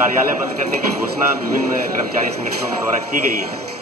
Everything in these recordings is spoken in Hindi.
कार्यालय बंद करने की घोषणा विभिन्न कर्मचारी संगठनों के द्वारा की गई है।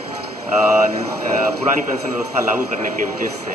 पुरानी पेंशन व्यवस्था लागू करने के उद्देश्य से।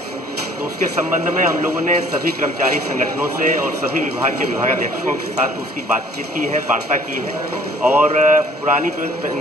तो उसके संबंध में हम लोगों ने सभी कर्मचारी संगठनों से और सभी विभाग के विभागाध्यक्षों के साथ उसकी बातचीत की है, वार्ता की है और पुरानी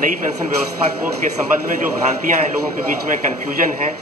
नई पेंशन व्यवस्था को, के संबंध में जो भ्रांतियाँ हैं लोगों के बीच में कन्फ्यूज़न है,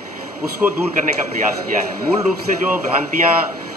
उसको दूर करने का प्रयास किया है। मूल रूप से जो भ्रांतियाँ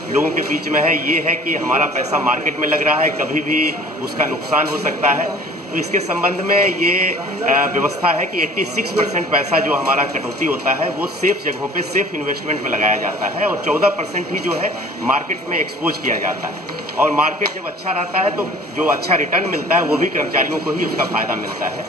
लोगों के बीच में है, ये है कि हमारा पैसा मार्केट में लग रहा है, कभी भी उसका नुकसान हो सकता है। तो इसके संबंध में ये व्यवस्था है कि 86 परसेंट पैसा जो हमारा कटौती होता है, वो सेफ़ जगहों पे, सेफ़ इन्वेस्टमेंट में लगाया जाता है और 14 परसेंट ही जो है मार्केट में एक्सपोज किया जाता है। और मार्केट जब अच्छा रहता है तो जो अच्छा रिटर्न मिलता है, वो भी कर्मचारियों को ही उसका फ़ायदा मिलता है।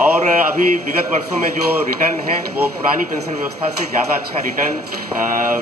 और अभी विगत वर्षों में जो रिटर्न है, वो पुरानी पेंशन व्यवस्था से ज़्यादा अच्छा रिटर्न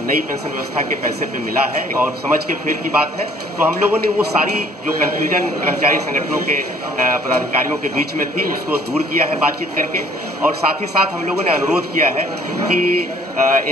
नई पेंशन व्यवस्था के पैसे पे मिला है। और समझ के फिर की बात है तो हम लोगों ने वो सारी जो कंफ्यूजन कर्मचारी संगठनों के पदाधिकारियों के बीच में थी, उसको दूर किया है बातचीत करके। और साथ ही साथ हम लोगों ने अनुरोध किया है कि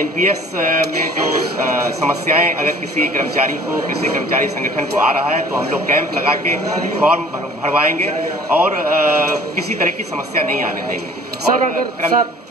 एनपीएस में जो समस्याएँ अगर किसी कर्मचारी को किसी कर्मचारी संगठन को आ रहा है तो हम लोग कैंप लगा के फॉर्म भरवाएँगे। और किसी तरह की समस्या नहीं आने देंगे। सर अगर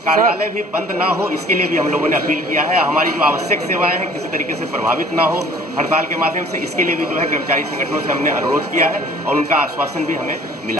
कार्यालय भी बंद ना हो इसके लिए भी हम लोगों ने अपील किया है। हमारी जो आवश्यक सेवाएँ हैं किसी तरीके से प्रभावित ना हो हड़ताल के माध्यम से इसके लिए भी जो है कर्मचारी संगठनों से हमने अनुरोध किया है और उनका आश्वासन भी हमें मिला।